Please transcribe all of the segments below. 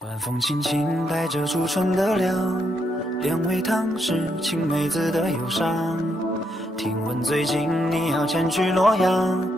晚风轻轻带着初春的凉，两味汤是青梅子的忧伤。听闻最近你要前去洛阳，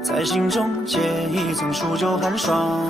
在心中结一层数九寒霜。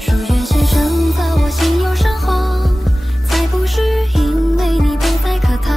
书院先生在我心有伤慌，才不是因为你不在课堂，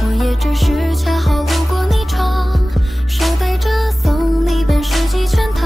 我也只是恰好路过你窗，手带着送你本诗集全套。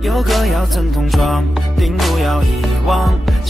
有歌谣怎同窗？定不要遗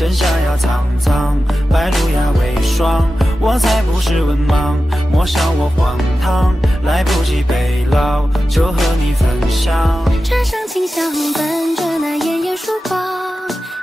忘，剑下要苍苍，白露呀为霜。我才不是文盲，莫笑我荒唐，来不及背牢，就和你分享。茶香清香伴着那炎炎曙光，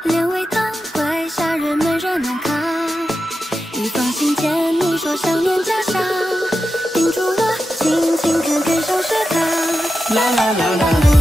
两味汤怪夏人们热难扛。一封信笺，你说想念家乡，叮嘱我勤勤恳恳上学堂。啦啦啦啦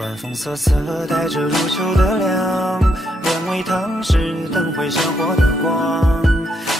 晚风瑟瑟，带着入秋的凉。两味汤是灯会鲜活的光。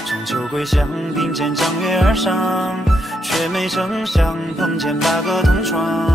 中秋归乡，并肩江月而上，却没成想碰见八个同窗。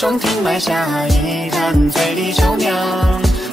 亮。重听埋下一坛醉里秋酿，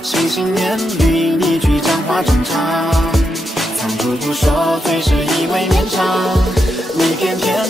心心念念与你句将话中长。藏住不说，最是以为绵长。你偏偏